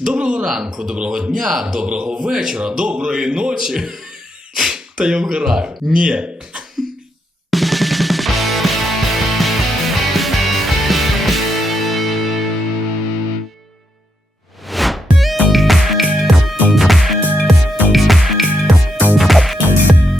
Доброго ранку, доброго дня, доброго вечора, доброї ночі. Та я вгораю. Ні.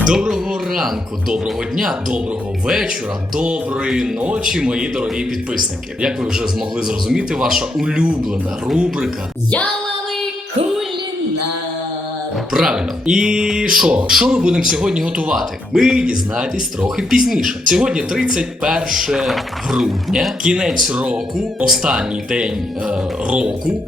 Доброго ранку, доброго дня, доброго вечора, доброї ночі, мої дорогі підписники. Як ви вже змогли зрозуміти, ваша улюблена рубрика Яловий кулінар. Правильно. І що? Що ми будемо сьогодні готувати? Ви дізнаєтесь трохи пізніше. Сьогодні 31 грудня, кінець року, останній день е, року,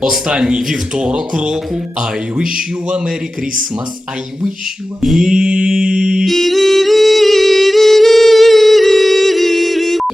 останній вівторок року. I wish you a Merry Christmas, I wish you a... І...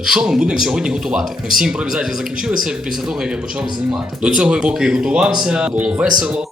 Що ми будемо сьогодні готувати? Всі імпровізації закінчилися після того, як я почав знімати. До цього, поки готувався, було весело.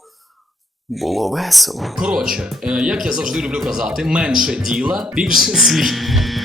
Було весело. Коротше, е, як я завжди люблю казати, менше діла, більше слів.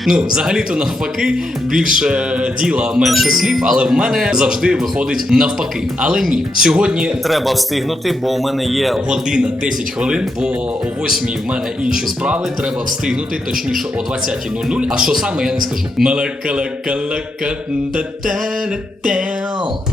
Ну, взагалі-то навпаки, більше діла, менше слів, але в мене завжди виходить навпаки. Але ні. Сьогодні треба встигнути, бо у мене є година 10 хвилин, бо о 8 в мене інші справи. Треба встигнути, точніше о 20.00. А що саме я не скажу.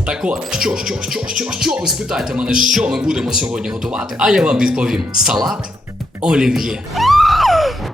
Так от, що, що, що, що, що ви спитаєте мене, що ми будемо сьогодні готувати? А я вам відповім: салат олів'є.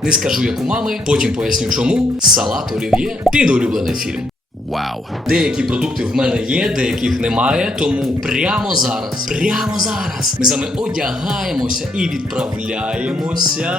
Не скажу, як у мами, потім поясню, чому салат олів'є під улюблений фільм. Вау. Деякі продукти в мене є, деяких немає. Тому прямо зараз, прямо зараз ми саме одягаємося і відправляємося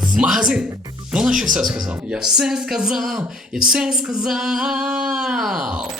в магазин. Ну, наче все сказав. Я все сказав, я все сказав.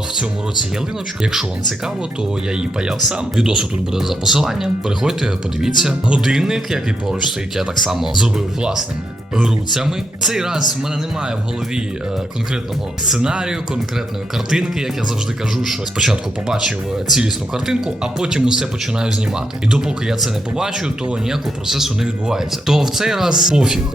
От в цьому році ялиночка. Якщо вам цікаво, то я її паяв сам. Відосу тут буде за посиланням. Переходьте, подивіться. Годинник, який поруч стоїть, я так само зробив власними руцями. Цей раз в мене немає в голові е, конкретного сценарію, конкретної картинки, як я завжди кажу, що спочатку побачив е, цілісну картинку, а потім усе починаю знімати. І допоки я це не побачу, то ніякого процесу не відбувається. То в цей раз пофіг,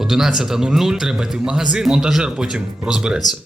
11.00, треба йти в магазин, монтажер потім розбереться.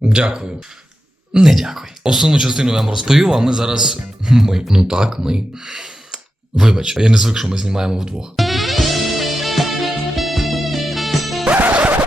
Дякую. Не дякую. Основну частину я вам розповів, а ми зараз. Ми. Ну так, ми. Вибач, я не звик, що ми знімаємо вдвох.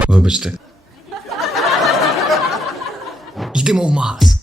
Вибачте. Йдемо в магаз.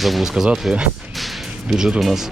Забув сказати, бюджет у нас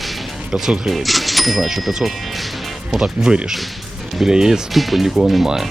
500 гривень. Не знаю, що 500. Отак вирішив. Біля яєць тупо нікого немає.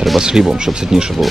Треба з хлібом, щоб ситніше було.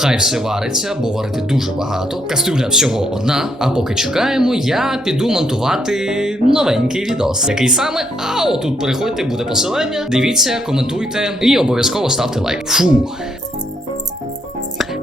Хай все вариться, бо варити дуже багато. Кастрюля всього одна. А поки чекаємо, я піду монтувати новенький відос. Який саме? А отут переходьте, буде посилання. Дивіться, коментуйте і обов'язково ставте лайк. Фу.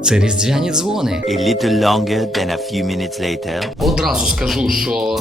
Це різдвяні дзвони. A little longer than a few minutes later. Одразу скажу, що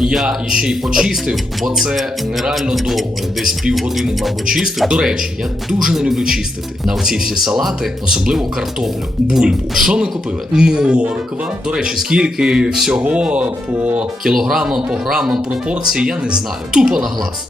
е, я іще й почистив, бо це нереально довго. Десь півгодини, мабуть, чистив. До речі, я дуже не люблю чистити на оці всі салати, особливо картоплю, бульбу. Що ми купили? Морква. До речі, скільки всього по кілограмам, по грамам пропорції, я не знаю. Тупо на глаз.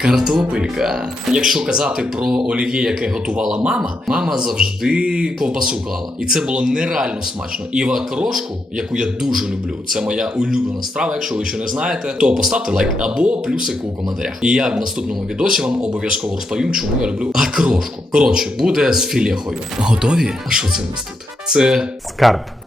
Картопелька. Якщо казати про олів'є, яке готувала мама, мама завжди ковбасу клала. І це було нереально смачно. І вакрошку, яку я дуже люблю, це моя улюблена страва. Якщо ви ще не знаєте, то поставте лайк або плюсик у коментарях. І я в наступному відосі вам обов'язково розповім, чому я люблю акрошку. Коротше, буде з філехою. Готові? А що це у нас тут? Це Скарб.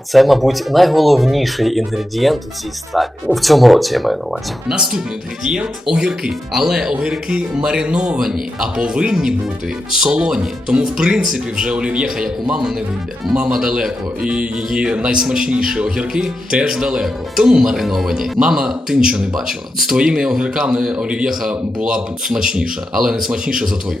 Це, мабуть, найголовніший інгредієнт у цій страві. Ну, в цьому році я маю на увазі. Наступний інгредієнт огірки. Але огірки мариновані, а повинні бути солоні. Тому, в принципі, вже олів'єха, як у мами, не вийде. Мама далеко, і її найсмачніші огірки теж далеко. Тому мариновані. Мама, ти нічого не бачила. З твоїми огірками олів'єха була б смачніша, але не смачніша за твою.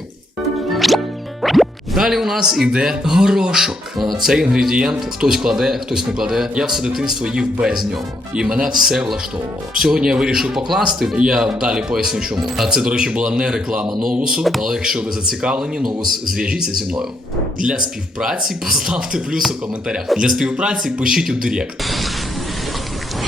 Далі у нас іде горошок. Е, Цей інгредієнт хтось кладе, хтось не кладе. Я все дитинство їв без нього, і мене все влаштовувало. Сьогодні я вирішив покласти. Я далі поясню, чому. А це, до речі, була не реклама новусу. Але якщо ви зацікавлені, новус зв'яжіться зі мною. Для співпраці поставте плюс у коментарях. Для співпраці пишіть у Директ.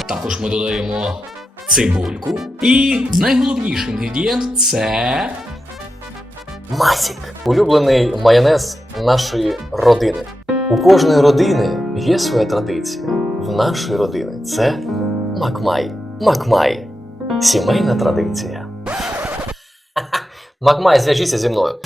Також ми додаємо цибульку. І найголовніший інгредієнт це Масік. Улюблений майонез нашої родини. У кожної родини є своя традиція. В нашої родини це Макмай. Макмай. Сімейна традиція. Макмай, зв'яжіться зі мною.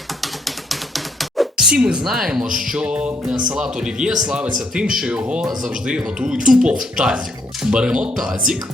Всі ми знаємо, що е, салат олів'є славиться тим, що його завжди готують тупо в тазіку. Беремо тазік.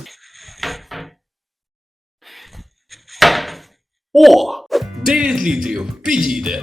О! 9 літрів підійде.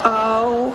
Oh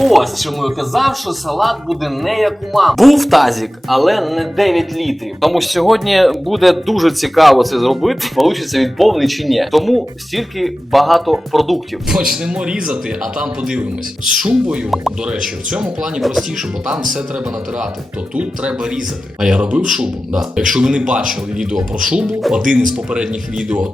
Ось чому я казав, що салат буде не як у мами. Був тазік, але не 9 літрів. Тому сьогодні буде дуже цікаво це зробити. Получиться він повний чи ні. Тому стільки багато продуктів. Почнемо різати, а там подивимось. З шубою, до речі, в цьому плані простіше, бо там все треба натирати. То тут треба різати. А я робив шубу. Да. Якщо ви не бачили відео про шубу, один із попередніх відео,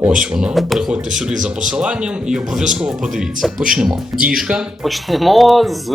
ось воно. Переходьте сюди за посиланням і обов'язково подивіться. Почнемо. Діжка, Почнемо з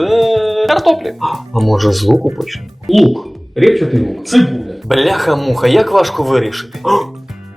картоплі. А може з луку почнемо? лук, репчатий лук, цибуля. Бляха-муха, як важко вирішити.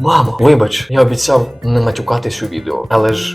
Мамо, вибач, я обіцяв не матюкатись у відео, але ж.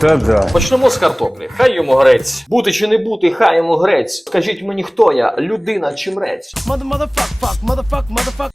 Та да. Почнемо з картоплі. Хай йому грець. Бути чи не бути, хай йому грець. Скажіть мені, хто я, людина чи мрець?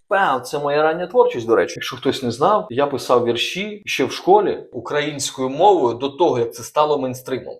Пау, це моя рання творчість, до речі. Якщо хтось не знав, я писав вірші ще в школі українською мовою до того, як це стало мейнстримом.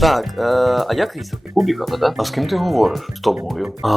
Так, е, а як різати? Кубіками, да? А з ким ти говориш? З тобою. А,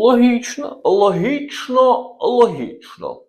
логічно, логічно, логічно.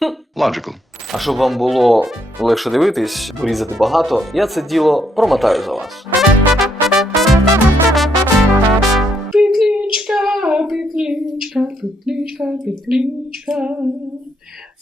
Logical. А щоб вам було легше дивитись, порізати багато, я це діло промотаю за вас. Петличка, петличка,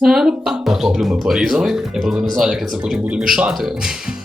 петличка. Картоплю ми порізали. Я правда не знаю, як я це потім буду мішати.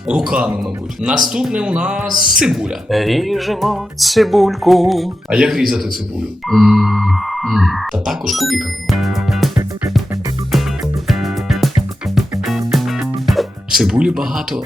Руками, мабуть. Наступне у нас цибуля. Ріжемо цибульку. А як різати цибулю? Та також кубиками. Цибулі багато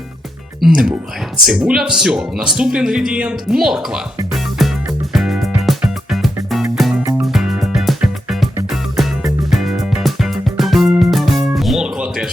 не буває. Цибуля все. Наступний інгредієнт морква.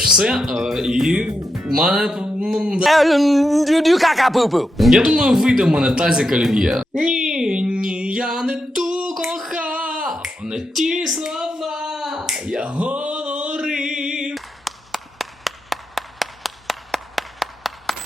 Все. е, І в мене. я думаю, вийде в мене тазік олів'є. Ні, ні, я не ту кохав, не ті слова, я говорив.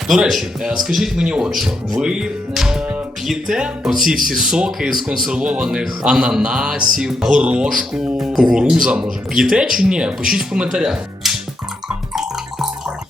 До речі, е, скажіть мені от що, ви е, п'єте оці всі соки з консервованих ананасів, горошку, кукуруза може? П'єте чи ні? Пишіть в коментарях.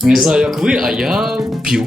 Не знаю, як ви, а я п'ю.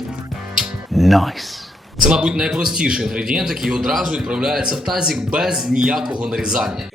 Nice. Це, мабуть, найпростіший інгредієнт, який одразу відправляється в тазік без ніякого нарізання.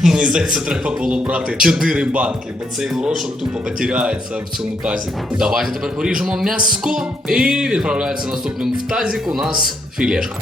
Мені здається, треба було брати 4 банки, бо цей горошок тупо потеряється в цьому тазіку. Давайте тепер поріжемо м'яско і відправляється наступним в тазік у нас філешка.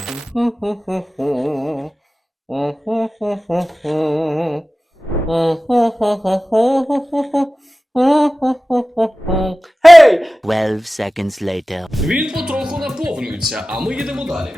Гей! 12 seconds later. Він потроху наповнюється, а ми їдемо далі.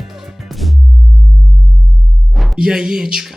яєчка.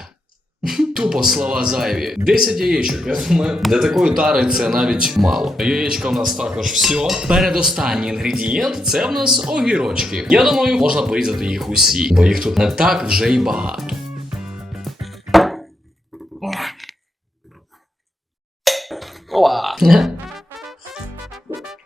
Тупо слова зайві. 10 яєчок. Я думаю, для такої тари це навіть мало. Яєчка у нас також все. Передостанній інгредієнт це в нас огірочки. Я думаю, можна порізати їх усі, бо їх тут не так вже й багато.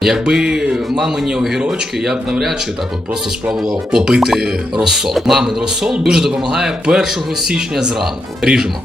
Якби мамині огірочки, я б навряд чи так от просто спробував попити розсол. Мамин розсол дуже допомагає 1 січня зранку. Ріжемо.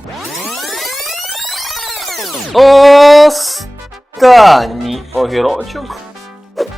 Останній огірочок.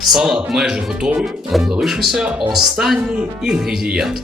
Салат майже готовий. Залишився останній інгредієнт.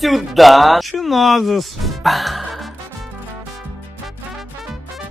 Сюда.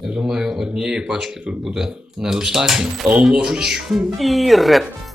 Я думаю, однієї пачки тут буде недостатньо. Ложечку. І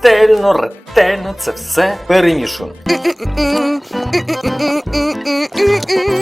ретельно, ретельно це все перемішуємо.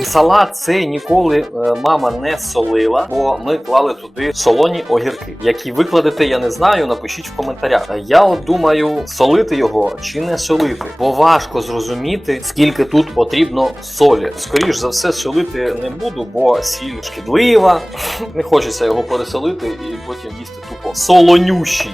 Салат цей ніколи е, мама не солила, бо ми клали туди солоні огірки. Які викладете, я не знаю. Напишіть в коментарях. Е, Я от думаю, солити його чи не солити, бо важко зрозуміти, скільки тут потрібно солі. Скоріш за все, солити не буду, бо сіль шкідлива. Не хочеться його пересолити і потім їсти тупо солонющий.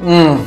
Мм.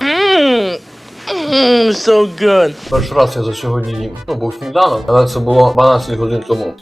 Mmm, so good. Перший раз я за сьогодні їм. Ну, був сніданок, але це було 12 годин тому.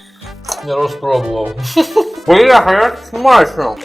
Я розпробував. Бляха, як смачно!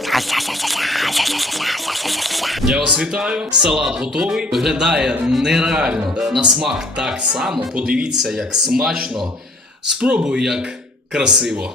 Я вас вітаю. Салат готовий. Виглядає нереально на смак так само. Подивіться, як смачно. Спробую, як красиво.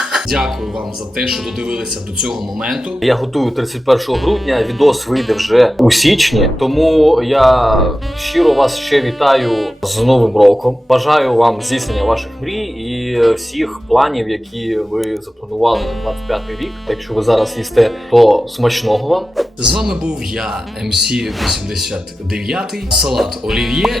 Дякую вам за те, що додивилися до цього моменту. Я готую 31 грудня, відос вийде вже у січні. Тому я щиро вас ще вітаю з Новим роком. Бажаю вам здійснення ваших мрій і всіх планів, які ви запланували на 25 рік. Якщо ви зараз їсте, то смачного вам. З вами був я, MC 89, салат Олів'є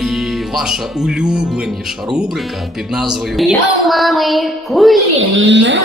і ваша улюбленіша рубрика під назвою Я у мами куліна.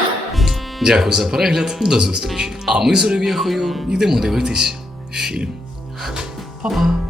Дякую за перегляд. До зустрічі. А ми з Олів'єхою йдемо дивитись фільм. Па-па!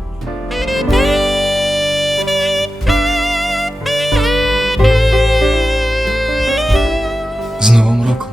З Новим роком!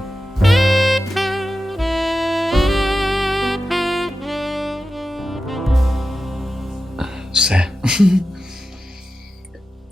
Все.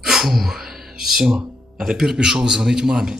Фу, все. А тепер пішов дзвонить мамі,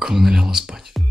поки вона лягла спати.